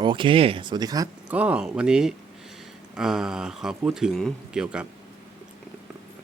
โอเค สวัสดีครับ ก็วันนี้อขอพูดถึงเกี่ยวกับ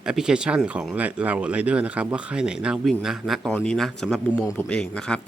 แอปพลิเคชันของเราไรเดอร์นะครับ ว่าค่ายไหนน่าวิ่งนะณตอนนี้นะสำหรับมุมมองผมเองนะครับ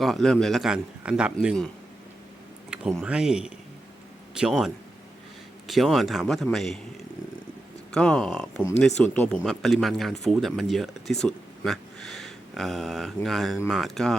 ก็เริ่มเลยแล้วกัน อันดับหนึ่ง ผมให้เขียวอ่อน เขียวอ่อนถามว่าทำไม ก็ผมในส่วนตัวผมปริมาณงานฟู้ดะมันเยอะที่สุดนะ งานมาดก็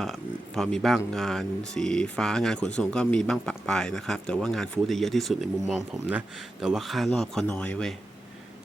พอมีบ้างงานสีฟ้างานขนส่งก็มีบ้างปะปายนะครับ แต่ว่างานฟู้ดจะเยอะที่สุดในมุมมองผมนะ แต่ว่าค่ารอบเขาน้อยเว้ย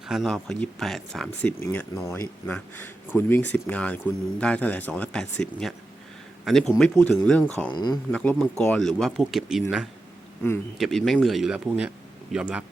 ค่ารอบเขายี่แปดสามสิบอย่างเงี้ยน้อยนะ คุณวิ่งสิบงานคุณได้เท่าไหร่สองร้อยแปดสิบเงี้ย อันนี้ผมไม่พูดถึงเรื่องของนักรบมังกรหรือว่าพวกเก็บอินนะ อืมเก็บอินแม่งเหนื่อยอยู่แล้วพวกเนี้ยยอมรับ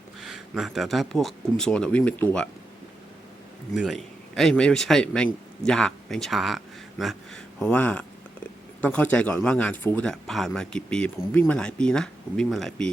นะแต่ถ้าพวกคุมโซนอะวิ่งเป็นตัวเหนื่อย เอ้ยไม่ไม่ใช่แม่ง ยากแม่งช้านะ เพราะว่าต้องเข้าใจก่อนว่างานฟู้ดอะผ่านมากี่ปี ผมวิ่งมาหลายปีนะ ผมวิ่งมาหลายปี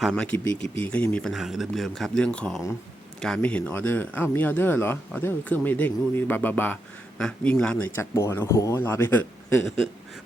ผ่านมากี่ปีกี่ปีก็ยังมีปัญหาเดิมๆครับ เรื่องของการไม่เห็นออเดอร์อ้าวมีออเดอร์เหรอออเดอร์เครื่องไม่เด้งนู่นนี่บาบาบานะยิ่งร้านไหนจัดโปรนะโอ้โหรอไปเถอะ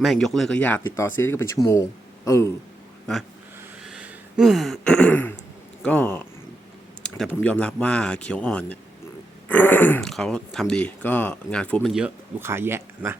แม่งยกเลิกก็ยากติดต่อเซลก็เป็นชั่วโมง เออนะก็ แต่ผมยอมรับว่าเขียวอ่อนเนี่ย เขาทำดีก็งานฟู้ดมันเยอะลูกค้าแยะนะ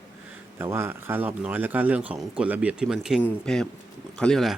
แต่ว่าค่ารอบน้อยแล้วก็เรื่องของกฎระเบียบที่มันเข่งเพิ่มเขาเรียกอะไร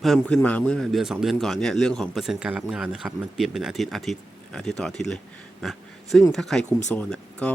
เพิ่มขึ้นมาเมื่อเดือนสองเดือนก่อนเนี่ยเรื่องของเปอร์เซ็นต์การรับงานนะครับ มันเปลี่ยนเป็นอาทิตย์อาทิตย์อาทิตย์ต่ออาทิตย์เลยนะซึ่งถ้าใครคุมโซนอะก็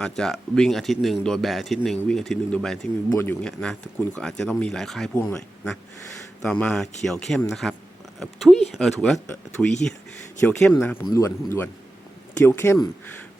อาจจะวิ่งอาทิตย์หนึ่งโดยแบร์อาทิตย์หนึ่งวิ่งอาทิตย์หนึ่งโดยแบร์ทิตย์หนึ่บนอยู่เงี้ยนะคุณก็อาจจะต้องมีหลายค่ายพ่วงหน่อยนะต่อมาเขียวเข้มนะครับ ทุยเออถูกแล้วถุยเขียวเข้มนะครับผมลวนผมลวน เขียวเข้ม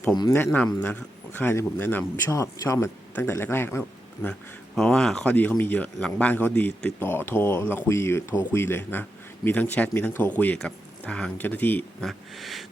ผมแนะนำนะค่ายนี้ผมแนะนำผมชอบชอบมาตั้งแต่แรก ๆ แล้วนะเพราะว่าข้อดีเขามีเยอะหลังบ้านเขาดีติดต่อโทรเราคุยโทรคุยเลยนะ มีทั้งแชทมีทั้งโทรคุยกับทางเจ้าหน้าที่นะ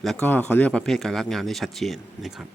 แล้วก็เขาเรียกประเภทการรับงานได้ชัดเจนนะครับ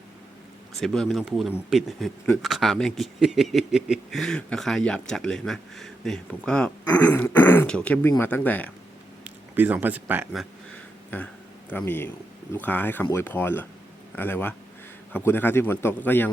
เซเบอร์ไม่ต้องพูดนะผมปิดราคาแม่งกี่ราคาหยาบจัดเลยนะนี่ผมก็เขียวเข้มวิ่งมาตั้งแต่ปี 2018 นะอะก็มี ลูกค้าให้คำอวยพรเหรออะไรวะขอบคุณนะครับที่ฝนตกก็ยัง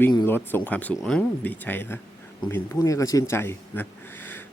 วิ่งรถส่งความสุขดีใจนะผมเห็นพวกนี้ก็ชื่นใจนะ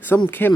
ส้มเข้ม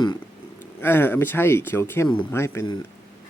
เออไม่ใช่เขียวเข้มผมให้เป็น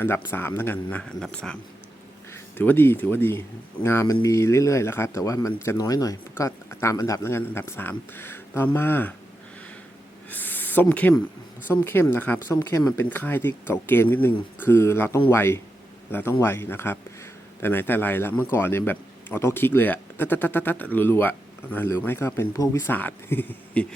อันดับสามแล้วกันนะอันดับสามถือว่าดีถือว่าดี งานมันมีเรื่อยๆแล้วครับ แต่ว่ามันจะน้อยหน่อย ก็ตามอันดับแล้วกันอันดับสามต่อมาส้มเข้ม ส้มเข้มนะครับ ส้มเข้มมันเป็นค่ายที่เก่าเกมนิดนึง คือเราต้องไว เราต้องไวนะครับ แต่ไหนแต่ไรแล้วเมื่อก่อนเนี่ยแบบออโต้คลิกเลยอะตัดตัดตัดตัดตัดรัวๆนะหรือไม่ก็เป็นพวกวิสาด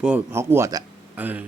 พวกฮอกวอตส์อะเออ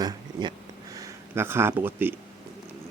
นะอย่างเงี้ยราคาปกติ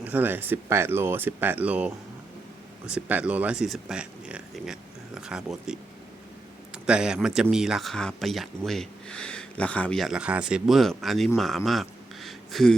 เท่าไหร่สิบแปดโลสิบแปดโลสิบแปดโลร้อยสี่สิบแปดเนี่ยอย่างเงี้ยราคาปกติ แต่มันจะมีราคาประหยัดเว้ยราคาประหยัดราคาเซฟเวอร์ อันนี้หมามาก คือ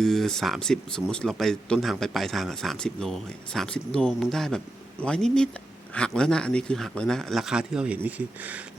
30 สมมุติเราไปต้นทางไปปลายทางอะ30โล30โลมึงได้แบบร้อยนิดๆหักแล้วนะ อันนี้คือหักแล้วนะ ราคาที่เราเห็นนี่คือ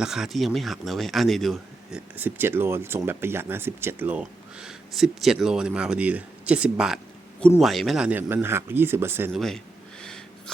ราคาที่ยังไม่หักนะเว้ยอะนี่ดู17โลส่งแบบประหยัดนะ17โล17โลเนี่ยมาพอดีเลย70บาท คุณไหวไหมล่ะเนี่ยมันหัก20%เว้ย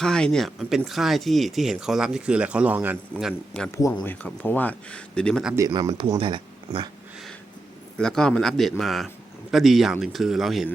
ค่ายเนี่ยมันเป็นค่ายที่ที่เห็นเขารับนี่คืออะไรเขารองานงานงานพ่วงเว้ยครับเพราะว่าเดี๋ยวนี้มันอัปเดตมามันพ่วงได้แหละนะแล้วก็มันอัปเดตมา ก็ดีอย่างหนึ่งคือเราเห็น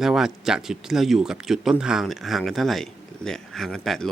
ได้ว่าจากจุดที่เราอยู่กับจุดต้นทางเนี่ยห่างกันเท่าไหร่เนี่ยห่างกัน 8 โล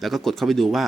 แล้วก็กดเข้าไปดูว่า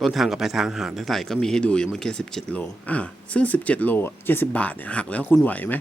ต้นทางกับปลายทางห่างเท่าไหร่ก็มีให้ดูอย่างเมื่อกี้17โลอ่าซึ่ง 17 โลอะ70บาทเนี่ยหักแล้วคุณไหวไหม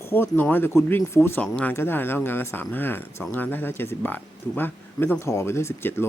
โคตรน้อยแต่คุณวิ่งฟูสองงานก็ได้แล้วงานละ35สองงานได้แล้ว70บาท ถูกปะไม่ต้องถอไปด้วย17โล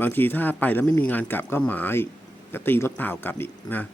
บางทีถ้าไปแล้วไม่มีงานกลับก็หมาอีกก็ตีรถเปล่ากลับอีกนะ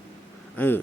เออ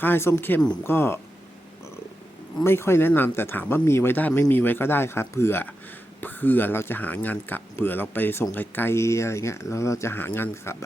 ค่ายส้มเข้มผมก็ ไม่ค่อยแนะนำแต่ถามว่ามีไว้ได้ไม่มีไว้ก็ได้ครับเผื่อเผื่อเราจะหางานกลับเผื่อเราไปส่งไกลๆอะไรเงี้ยแล้วเราจะหางานกลับ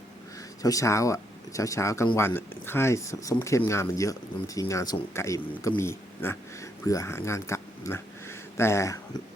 เช้าเช้าๆอะเช้าเช้ากลางวันค่ายส้มเข้มงานมันเยอะบางทีงานส่งไกลมันก็มีนะเผื่อหางานกลับนะแต่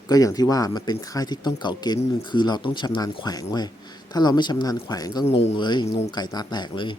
ก็อย่างที่ว่ามันเป็นค่ายที่ต้องเก่าเกณฑ์นึงคือเราต้องชำนาญแขวงเว้ยถ้าเราไม่ชำนาญแขวงก็งงเลย งงไก่ตาแตกเลย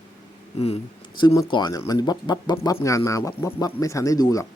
อืม ซึ่งเมื่อก่อนเนี่ยมันวับวับวับวับงานมาวับวับวับไม่ทันได้ดูหรอก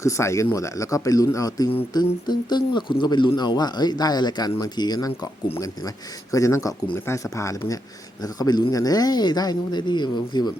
คือใส่กันหมดอะแล้วก็ไปลุ้นเอาตึงตึงตึงตึงแล้วคุณก็ไปลุ้นเอาว่าเอ้ยได้อะไรกันบางทีก็นั่งเกาะกลุ่มกันเห็นไหมก็จะนั่งเกาะกลุ่มกันใต้สะพานอะไรพวกเนี้ยแล้วก็เขาไปลุ้นกันเอ้ยได้นู่นได้นี่บางทีแบบ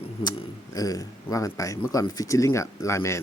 เออว่ากันไปเมื่อก่อนฟิชเชอร์ลิงกับไลแมน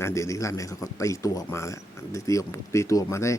นะเดี๋ยวนี้ไลแมนเขาก็ตีตัวออกมาแล้วตีออกตีตัวออกมาได้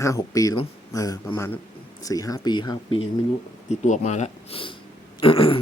ห้าหกปีแล้วมั้งเออประมาณสี่ห้าปีห้าปีไม่รู้ตีตัวออกมาแล้ว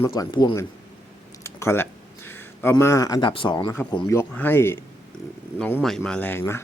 เมื่อก่อนพ่วงกันก็แหละต่อมาอันดับสองนะครับ ผมยกให้ น้องใหม่มาแรงนะ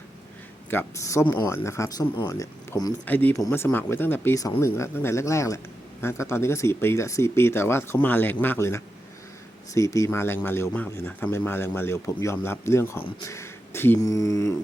กับส้มอ่อนนะครับ ส้มอ่อนเนี่ยผมไอดีผมมาสมัครไว้ตั้งแต่ปีสองหนึ่งแล้วตั้งแต่แรกๆแหละนะก็ตอนนี้ก็สี่ปีล้วสี่ปี แต่ว่าเขามาแรงมากเลยนะสี่ปีมาแรงมาเร็วมากเลยนะทำไมมาแรงมาเร็ว ผมยอมรับเรื่องของทีม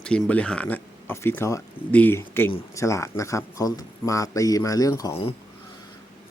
ทีมบริหารนะออฟฟิศเขาดีเก่งฉลาดนะครับเขามาตีมาเรื่องของ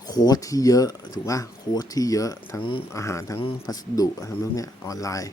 โค้ดที่เยอะถูกป่ะโค้ดที่เยอะทั้งอาหารทั้งพัสดุทั้งพวกเนี้ยออนไลน์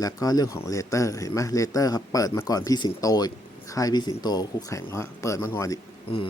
แล้วก็เรื่องของเลเตอร์เห็นไหมเลเตอร์ครับเปิดมาก่อนพี่สิงโตอีกค่ายพี่สิงโตคู่แข่งเขาเปิดมาก่อนอีกอืม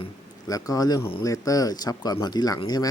แล้วก็เรื่องของเลเตอร์ช็อปก่อนผ่อนที่หลังใช่ไหม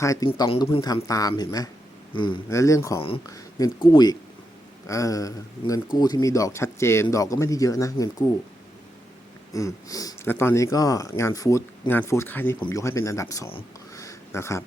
ค่ายติงตองก็เพิ่งทำตามเห็นไหมอืมแล้วเรื่องของเงินกู้อีกเออเงินกู้ที่มีดอกชัดเจน ดอกก็ไม่ได้เยอะนะ เงินกู้ อืม แล้วตอนนี้ก็งานฟู้ดงานฟู้ดค่ายนี้ผมยกให้เป็นอันดับสอง นะครับ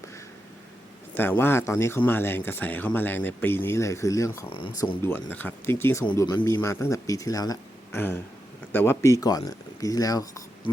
แต่ว่าตอนนี้เขามาแรงกระแสเขามาแรงในปีนี้เลยคือเรื่องของส่งด่วนนะครับ จริง ๆ ส่งด่วนมันมีมาตั้งแต่ปีที่แล้วละเออแต่ว่าปีก่อนอะปีที่แล้ว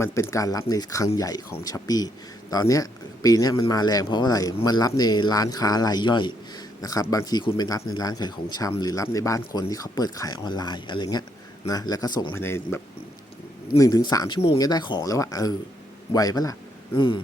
มันเป็นการรับในครั้งใหญ่ของช้อปปีตอนเนี้ยปีเนี้ยมันมาแรงเพราะว่าอะไรมันรับในร้านค้ารายย่อยนะครับ บางทีคุณไปรับในร้านขายของชำหรือรับในบ้านคนที่เขาเปิดขายออนไลน์อะไรเงี้ยนะแล้วก็ส่งภายในแบบหนึ่งถึงสามชั่วโมงเนี้ยได้ของแล้วอะเออไหวปะล่ะ อืม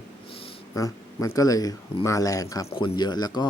นะมันก็เลยมาแรงครับคนเยอะแล้วก็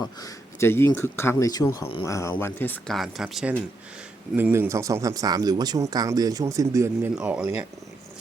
จะยิ่งคึกคักในช่วงของอวันเทศกาลครับ เช่น 1 1 2 2 3 3 หรือว่าช่วงกลางเดือนช่วงสิ้นเดือนเงินออกอะไรเงี้ย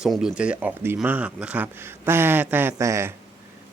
ทรงด่วนจะออกดีมากนะครับ แต่แต่แต่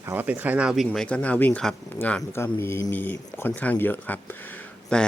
ถามว่าเป็นค่ายหน้าวิ่งไหมก็หน้าวิ่งครับ งานมันก็มีมีค่อนข้างเยอะครับ แต่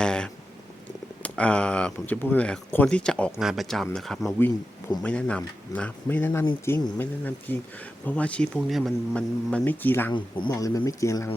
ผมจะพูดอะไรคนที่จะออกงานประจำนะครับ มาวิ่ง ผมไม่แนะนำนะไม่แนะนำจริง ๆ ไม่แนะนำจริง เพราะว่าชีพพวกนี้มันมันมันไม่จีรัง ผมบอกเลยมันไม่จีรัง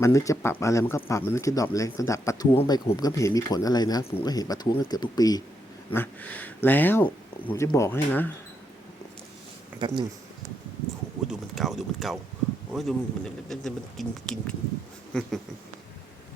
มันนึกจะปรับอะไรมันก็ปรับมันนึกจะดรอปอะไรก็ดับประท้วงไปผมก็เห็นมีผลอะไรนะ ผมก็เห็นประท้วงกันเกือบทุกปีนะแล้วผมจะบอกให้นะแป๊บหนึ่งโอ้โหดูมันเก่าดูมันเก่าโอ้ยดูมันมันมันมันกินกิน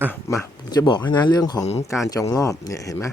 อะมาผมจะบอกให้นะเรื่องของการจองรอบเนี่ยเห็นไหม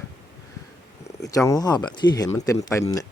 จองรอบอะที่เห็นมันเต็มเต็มเนี่ย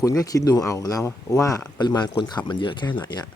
คุณก็คิดดูเอาแล้วว่าปริมาณคนขับมันเยอะแค่ไหนอะ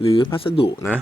หรือพัสดุนะ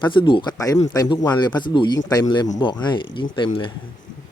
พัสดุก็เต็มเต็มทุกวันเลยพัสดุยิ่งเต็มเลยผมบอกให้ยิ่งเต็มเลย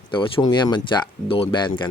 แต่ว่าช่วงนี้มันจะโดนแบนกัน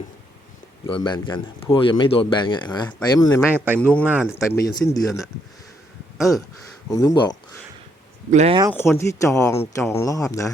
โดนแบนกัน พวกยังไม่โดนแบนกันนะเต็มเลยแม่งเต็มล่วงหน้าเต็มไปยันสิ้นเดือนอะเออ ผมถึงบอก แล้วคนที่จองจองรอบนะ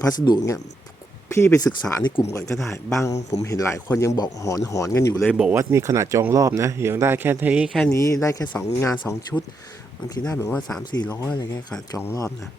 พัสดุเนี้ย พี่ไปศึกษาในกลุ่มก่อนก็ได้ บางผมเห็นหลายคนยังบอกหอนหอนกันอยู่เลย บอกว่านี่ขนาดจองรอบนะยังได้แค่แค่นี้ได้แค่สองงานสองชุดบางทีได้แบบว่าสามสี่ร้อยอะไรเงี้ยค่ะจองรอบนะ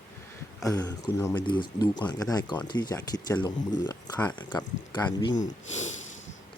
เออคุณลองไปดูดูก่อนก็ได้ก่อนที่จะคิดจะลงมือค่ากับการวิ่ง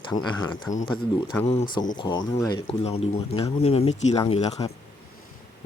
ทั้งอาหารทั้งพัสดุทั้งส่งของทั้งอะไรคุณลองดูนงานพวกนี้มันไม่จีรังอยู่แล้วครับ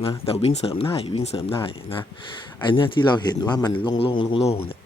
นะแต่วิ่งเสริมได้วิ่งเสริมได้นะไอเนี้ยที่เราเห็นว่ามันโล่งๆโล่งๆเนี่ย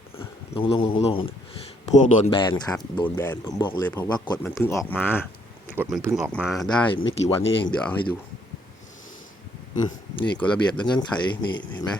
โล่งๆโล่งๆพวกโดนแบนครับ โดนแบนผมบอกเลยเพราะว่ากฎมันเพิ่งออกมากฎมันเพิ่งออกมาได้ไม่กี่วันนี้เองเดี๋ยวเอาให้ดูอืนี่กฎระเบียบและเงื่อนไขนี่เห็นไหม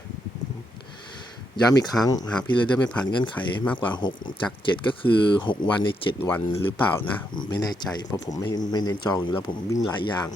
ย้ำอีกครั้งหากพี่เลเดอร์ไม่ผ่านเงื่อนไขมากกว่า 6 จาก 7 ก็คือ 6 วันใน 7 วันหรือเปล่านะ ไม่แน่ใจ เพราะผมไม่ไม่เน้นจองอยู่แล้วผมวิ่งหลายอย่าง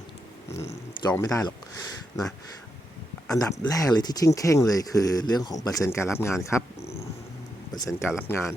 จองไม่ได้หรอกนะอันดับแรกเลยที่เข่งๆเลยคือเรื่องของเปอร์เซ็นต์การรับงานครับ เปอร์เซ็นต์การรับงาน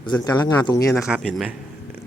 เปอร์เซ็นต์การรับงานตรงนี้นะครับ เห็นไหม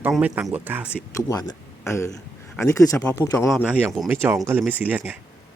ต้องไม่ต่ำกว่า 90 ทุกวันอเออ อันนี้คือเฉพาะพวกจองรอบนะ อย่างผมไม่จองก็เลยไม่ซีเรียสไง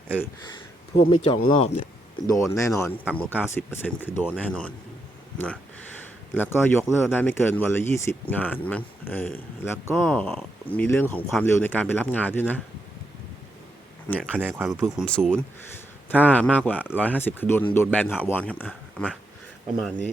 เออ พวกไม่จองรอบเนี่ยโดนแน่นอน ต่ำกว่า 90%คือโดนแน่นอนนะแล้วก็ยกเลิกได้ไม่เกินวันละ 20 งานมั้ง เออ แล้วก็มีเรื่องของความเร็วในการไปรับงานด้วยนะ เนี่ยคะแนนความประพฤติผมศูนย์ ถ้ามากกว่า 150 คือโดนโดนแบนถาวรครับ อะเอามา ประมาณนี้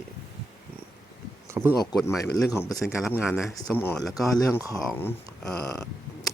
เขาเพิ่งออกกฎใหม่เรื่องของเปอร์เซ็นต์การรับงานนะส้มอ่อนแล้วก็เรื่องของเอ่อ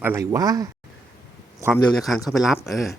อะไรว่าความเร็วในการเข้าไปรับ เออ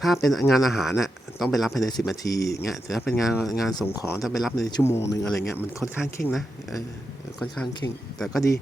ถ้าเป็นงานอาหารน่ะต้องไปรับภายในสิบนาทีอย่างเงี้ยแต่ถ้าเป็นงานงานส่งของต้องไปรับในชั่วโมงหนึ่งอะไรเงี้ยมันค่อนข้างเข่งนะเออค่อนข้างเข่ง แต่ก็ดี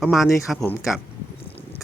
ประมาณนี้ครับผมกับ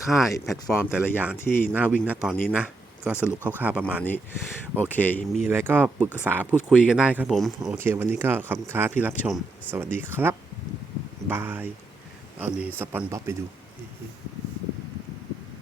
ค่ายแพลตฟอร์มแต่ละอย่างที่น่าวิ่งณตอนนี้นะก็สรุปคร่าวๆประมาณนี้ โอเค มีอะไรก็ปรึกษาพูดคุยกันได้ครับผม โอเค วันนี้ก็ขอบคุณครับที่รับชม สวัสดีครับ บาย เอานี่สปอนบ๊อบไปดู